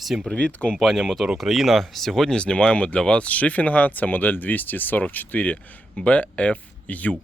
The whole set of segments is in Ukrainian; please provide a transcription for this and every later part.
Всім привіт, компанія Мотор Україна. Сьогодні знімаємо для вас шифінга. Це модель 244 BFU.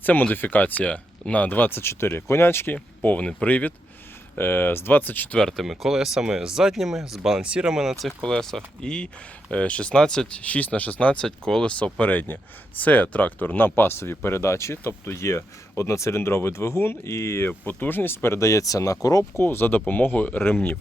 Це модифікація на 24 конячки, повний привід е, з 24 колесами з задніми, з балансірами на цих колесах і е, 16, 6 на 16 колесо переднє. Це трактор на пасовій передачі, тобто є одноциліндровий двигун і потужність передається на коробку за допомогою ремнів.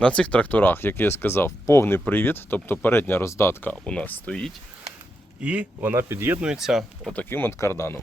На цих тракторах, як я сказав, повний привід, тобто передня роздатка у нас стоїть, і вона під'єднується отаким от карданом.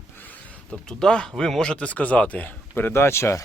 Тобто, да, ви можете сказати, передача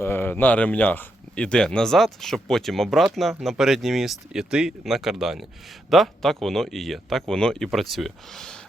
е, на ремнях іде назад, щоб потім обратно на передній міст іти на кардані. Да, так воно і є, так воно і працює.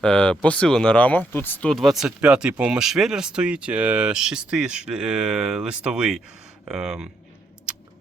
Е, посилена рама. Тут 125-й по швеллер стоїть, е, 6-листовий. Е,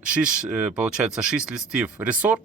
6, е, получається, 6 листів ресор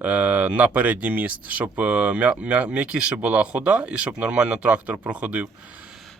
е, на передній міст, щоб е, м'я- м'я- м'якіше була хода і щоб нормально трактор проходив.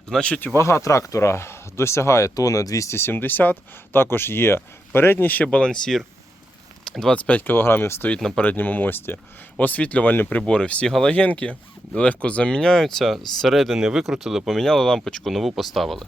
Значить, вага трактора досягає тонни 270. Також є передній ще балансір. 25 кг стоїть на передньому мості. Освітлювальні прибори всі галогенки, легко заміняються. Зсередини викрутили, поміняли лампочку, нову поставили.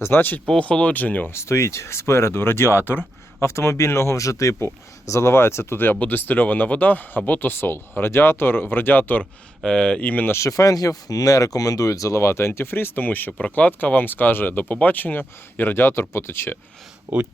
Значить, по охолодженню стоїть спереду радіатор автомобільного вже типу. Заливається туди або дистильована вода, або тосол. Радіатор, в радіатор е, іменно шифенгів не рекомендують заливати антифріз, тому що прокладка вам скаже до побачення і радіатор потече.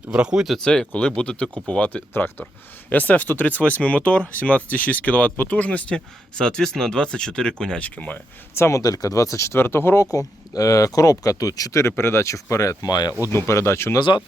Врахуйте це, коли будете купувати трактор. SF 138 мотор, 17,6 кВт потужності, соответственно 24 конячки має. Ця моделька 24-го року. Е, Коробка тут 4 передачі вперед, має одну передачу назад.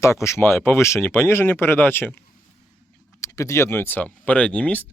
Також має повишені поніжені передачі. Під'єднується передній міст.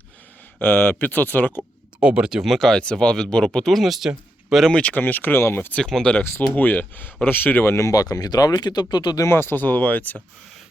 Е, 540 обертів вмикається вал відбору потужності. Перемичка між крилами в цих моделях слугує розширювальним баком гідравліки, тобто туди масло заливається.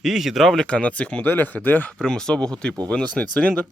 І гідравліка на цих моделях йде примусового типу. Виносний циліндр,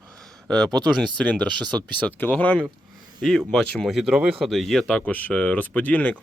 е, потужність циліндра 650 кг. І бачимо гідровиходи, є також е, розподільник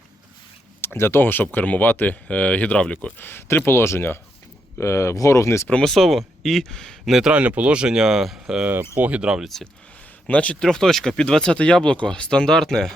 для того, щоб кермувати е, гідравлікою. Три положення: е, вгору вниз примусово і нейтральне положення е, по гідравліці. Значить, трьохточка під 20 яблуко, стандартне.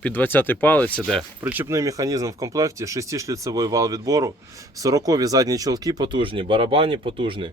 Під 20 палець іде. Причепний механізм в комплекті, 6-шліцевий вал відбору, 40-ві задні чолки потужні, барабані потужні.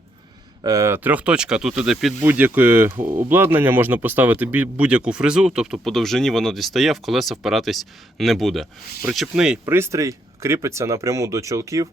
Е, Трьохточка тут іде під будь-яке обладнання, можна поставити будь-яку фрезу, тобто по довжині воно дістає, в колеса впиратись не буде. Причепний пристрій кріпиться напряму до чолків.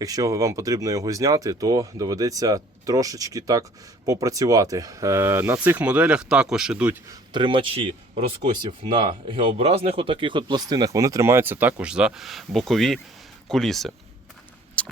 Якщо вам потрібно його зняти, то доведеться трошечки так попрацювати. Е, На цих моделях також ідуть тримачі розкосів на геобразних отаких от пластинах. Вони тримаються також за бокові куліси.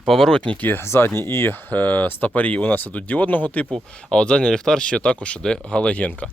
Поворотники задні і е, стопорі у нас ідуть діодного типу, а от задній ліхтар ще також іде галогенка.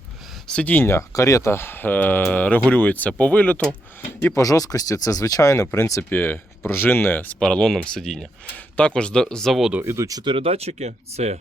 Сидіння карета е, регулюється по виліту і по жорсткості це звичайне, в принципі, пружинне з поролоном сидіння. Також з заводу йдуть 4 датчики: це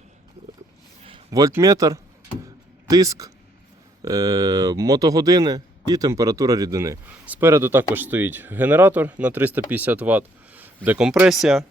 вольтметр, тиск, е, мотогодини і температура рідини. Спереду також стоїть генератор на 350 Вт, декомпресія.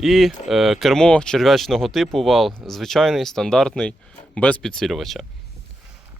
І е, кермо черв'ячного типу вал, звичайний, стандартний, без підсилювача.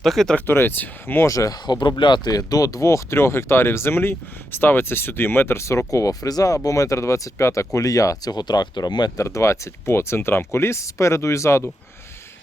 Такий тракторець може обробляти до 2-3 гектарів землі. Ставиться сюди 1,40 м фреза або 1,25 м колія цього трактора 1,20 м по центрам коліс спереду і ззаду.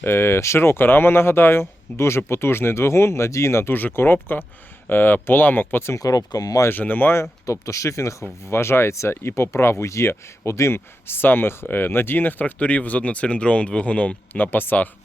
Е, Широка рама, нагадаю, дуже потужний двигун, надійна дуже коробка. Е, Поламок по цим коробкам майже немає. Тобто шифінг вважається і по праву є одним з самих е, надійних тракторів з одноциліндровим двигуном на пасах.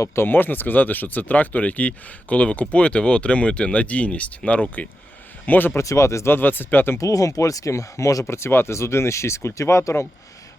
Тобто можна сказати, що це трактор, який, коли ви купуєте, ви отримуєте надійність на руки. Може працювати з 225 плугом польським, може працювати з 1,6 культиватором,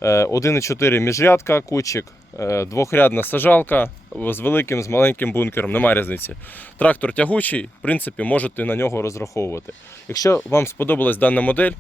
е, 1,4 міжрядка кучик, е, двохрядна сажалка з великим, з маленьким бункером, немає різниці. Трактор тягучий, в принципі, можете на нього розраховувати. Якщо вам сподобалась дана модель,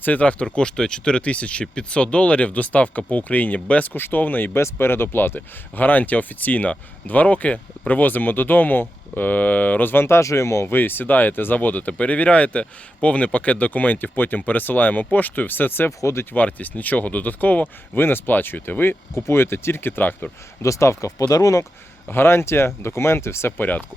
цей трактор коштує 4500 доларів, доставка по Україні безкоштовна і без передоплати. Гарантія офіційна 2 роки. Привозимо додому, е, розвантажуємо, ви сідаєте, заводите, перевіряєте, повний пакет документів потім пересилаємо поштою. Все це входить в вартість. Нічого додатково ви не сплачуєте. Ви купуєте тільки трактор. Доставка в подарунок, гарантія, документи, все в порядку.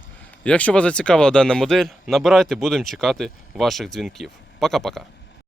Якщо вас зацікавила дана модель, набирайте, будемо чекати ваших дзвінків. Пока-пока.